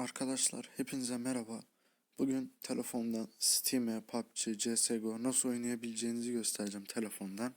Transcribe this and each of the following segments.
Arkadaşlar hepinize merhaba. Bugün telefondan Steam'e, PUBG, CSGO nasıl oynayabileceğinizi göstereceğim telefondan.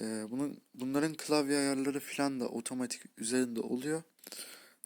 Ee, bunun, bunların klavye ayarları falan da otomatik üzerinde oluyor.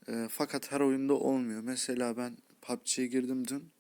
Ee, fakat her oyunda olmuyor. Mesela ben PUBG'ye girdim dün.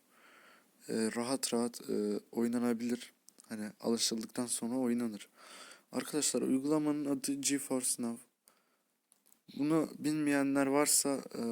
Ee, rahat rahat e, oynanabilir. Hani alışıldıktan sonra oynanır. Arkadaşlar uygulamanın adı GeForce Now. Bunu bilmeyenler varsa e,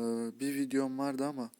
bir videom vardı ama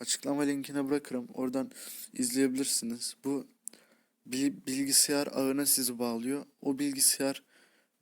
açıklama linkine bırakırım. Oradan izleyebilirsiniz. Bu bilgisayar ağına sizi bağlıyor. O bilgisayar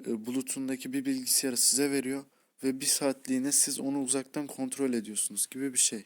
e, bulutundaki bir bilgisayarı size veriyor ve bir saatliğine siz onu uzaktan kontrol ediyorsunuz gibi bir şey.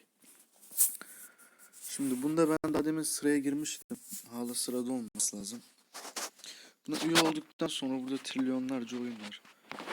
Şimdi bunda ben daha demin sıraya girmiştim. Hala sırada olması lazım. Buna üye olduktan sonra burada trilyonlarca oyun var.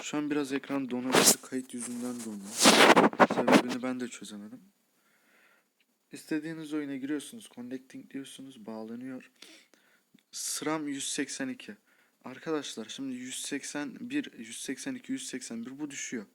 Şu an biraz ekran donabilir. Kayıt yüzünden donuyor. Sebebini ben de çözemedim. İstediğiniz oyuna giriyorsunuz. Connecting diyorsunuz. Bağlanıyor. Sıram 182. Arkadaşlar şimdi 181, 182, 181 bu düşüyor.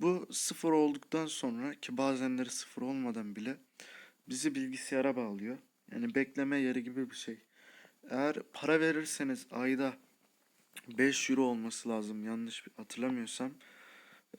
Bu sıfır olduktan sonra ki bazenleri sıfır olmadan bile bizi bilgisayara bağlıyor. Yani bekleme yeri gibi bir şey. Eğer para verirseniz ayda 5 euro olması lazım yanlış hatırlamıyorsam.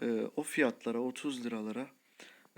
Ee, o fiyatlara 30 liralara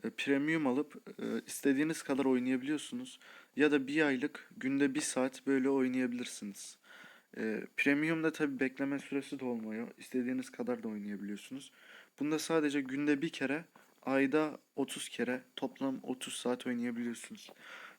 e, premium alıp e, istediğiniz kadar oynayabiliyorsunuz. Ya da bir aylık günde bir saat böyle oynayabilirsiniz. E, premiumda tabi bekleme süresi de olmuyor. İstediğiniz kadar da oynayabiliyorsunuz. Bunda sadece günde bir kere ayda 30 kere toplam 30 saat oynayabiliyorsunuz.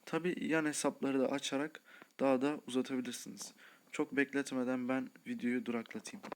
Tabi yan hesapları da açarak daha da uzatabilirsiniz. Çok bekletmeden ben videoyu duraklatayım.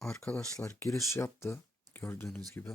Arkadaşlar giriş yaptı gördüğünüz gibi.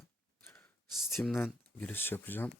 Steam'den giriş yapacağım.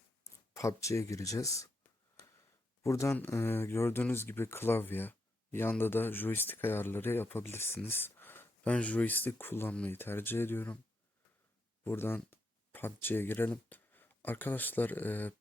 PUBG'ye gireceğiz. Buradan e, gördüğünüz gibi klavye, yanda da joystick ayarları yapabilirsiniz. Ben joystick kullanmayı tercih ediyorum. Buradan PUBG'ye girelim. Arkadaşlar e,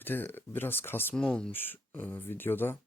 bir de biraz kasma olmuş e, videoda.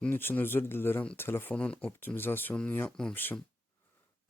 Bunun için özür dilerim. Telefonun optimizasyonunu yapmamışım.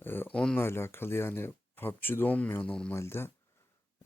Ee, onunla alakalı yani PUBG donmuyor normalde.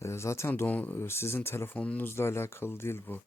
Ee, zaten don, sizin telefonunuzla alakalı değil bu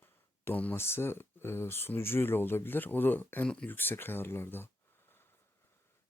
donması. Ee, sunucuyla olabilir. O da en yüksek ayarlarda.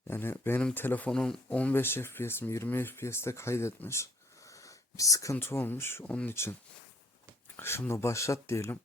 Yani benim telefonum 15 FPS mi 20 FPS'te kaydetmiş. Bir sıkıntı olmuş onun için. Şimdi başlat diyelim.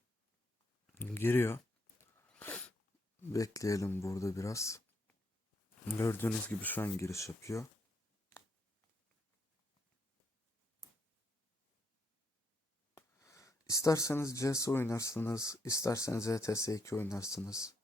Giriyor. Bekleyelim burada biraz. Gördüğünüz gibi şu an giriş yapıyor. İsterseniz CS oynarsınız, isterseniz ETS 2 oynarsınız.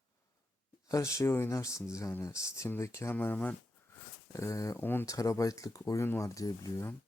Her şeyi oynarsınız yani. Steam'deki hemen hemen e, 10 terabaytlık oyun var diye biliyorum.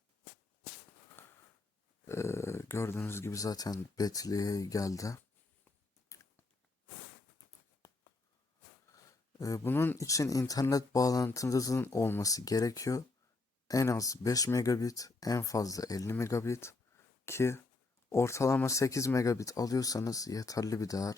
E, gördüğünüz gibi zaten Betly'e geldi. Bunun için internet bağlantınızın olması gerekiyor. En az 5 megabit, en fazla 50 megabit ki ortalama 8 megabit alıyorsanız yeterli bir değer.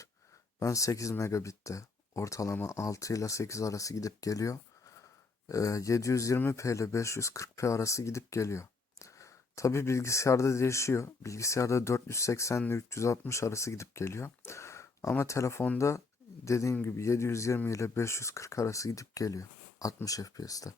Ben 8 megabitte ortalama 6 ile 8 arası gidip geliyor. Ee, 720p ile 540p arası gidip geliyor. Tabi bilgisayarda değişiyor. Bilgisayarda 480 ile 360 arası gidip geliyor. Ama telefonda dediğim gibi 720 ile 540 arası gidip geliyor. 60 FPS'te.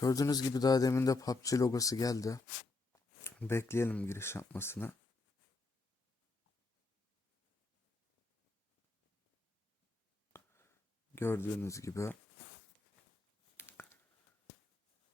Gördüğünüz gibi daha demin de PUBG logosu geldi. Bekleyelim giriş yapmasını. Gördüğünüz gibi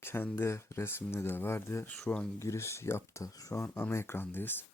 kendi resmini de verdi. Şu an giriş yaptı. Şu an ana ekrandayız.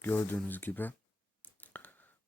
Gördüğünüz gibi.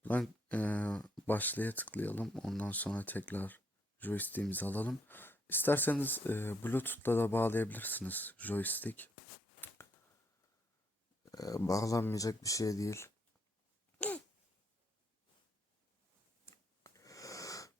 Buradan e, başlaya tıklayalım. Ondan sonra tekrar joystick'imizi alalım. İsterseniz e, Bluetooth'la da bağlayabilirsiniz joystick. E, bağlanmayacak bir şey değil.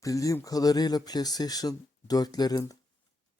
Bildiğim kadarıyla PlayStation 4'lerin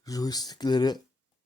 joystickleri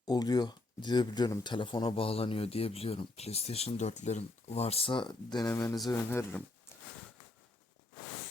oluyor diyebiliyorum. Telefona bağlanıyor diyebiliyorum. PlayStation 4'lerin varsa denemenizi öneririm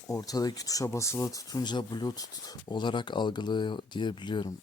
ortadaki tuşa basılı tutunca Bluetooth olarak algılıyor diyebiliyorum.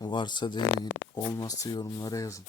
Varsa deneyin, olmazsa yorumlara yazın.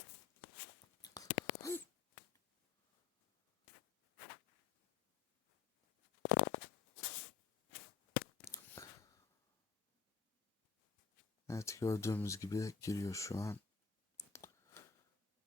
Evet gördüğümüz gibi giriyor şu an.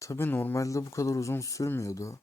Tabi normalde bu kadar uzun sürmüyordu.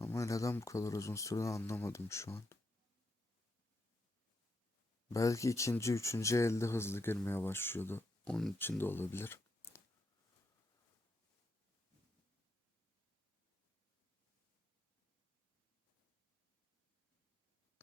Ama neden bu kadar uzun sürdüğünü anlamadım şu an. Belki ikinci, üçüncü elde hızlı girmeye başlıyordu. Onun için de olabilir.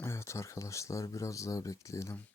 Evet arkadaşlar biraz daha bekleyelim.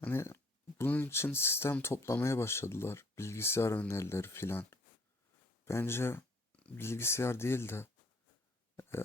Hani bunun için sistem toplamaya başladılar. Bilgisayar önerileri filan. Bence bilgisayar değil de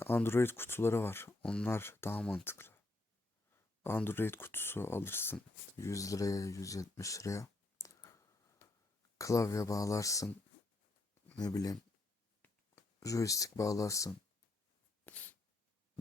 Android kutuları var. Onlar daha mantıklı. Android kutusu alırsın 100 liraya 170 liraya. Klavye bağlarsın. Ne bileyim. Joystick bağlarsın.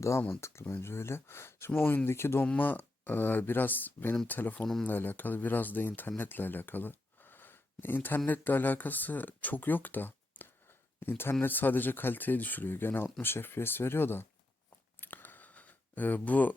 Daha mantıklı bence öyle. Şimdi oyundaki donma e, biraz benim telefonumla alakalı, biraz da internetle alakalı. İnternetle alakası çok yok da. İnternet sadece kaliteyi düşürüyor. Gene 60 FPS veriyor da. E, bu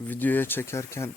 videoya çekerken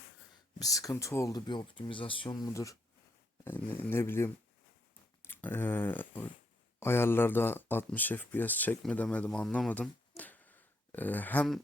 bir sıkıntı oldu. Bir optimizasyon mudur? Ne, ne bileyim. E, ayarlarda 60 FPS çekme demedim anlamadım. E, hem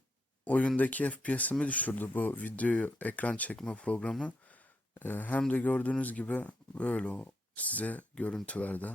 oyundaki FPS'imi düşürdü bu videoyu ekran çekme programı. E, hem de gördüğünüz gibi böyle o size görüntü verdi.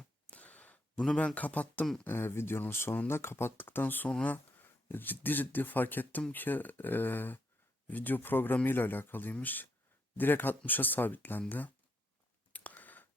Bunu ben kapattım e, videonun sonunda. Kapattıktan sonra ciddi ciddi fark ettim ki e, video programıyla alakalıymış. Direkt 60'a sabitlendi.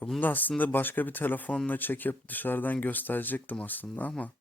Bunu da aslında başka bir telefonla çekip dışarıdan gösterecektim aslında ama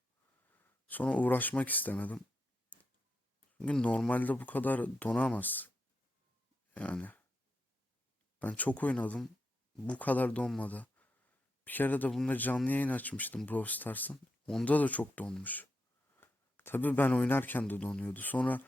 sonra uğraşmak istemedim. Çünkü normalde bu kadar donamaz. Yani ben çok oynadım. Bu kadar donmadı. Bir kere de bunda canlı yayın açmıştım Brawl Stars'ın. Onda da çok donmuş. Tabii ben oynarken de donuyordu. Sonra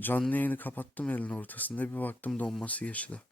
canlı yayını kapattım elin ortasında bir baktım donması geçti.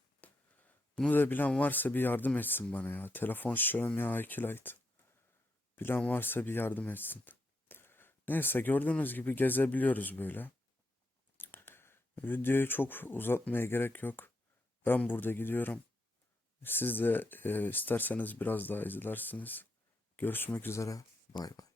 Bunu da bilen varsa bir yardım etsin bana ya. Telefon Xiaomi A2 Lite. Bilen varsa bir yardım etsin. Neyse gördüğünüz gibi gezebiliyoruz böyle. Videoyu çok uzatmaya gerek yok. Ben burada gidiyorum. Siz de e, isterseniz biraz daha izlersiniz. Görüşmek üzere. Bay bay.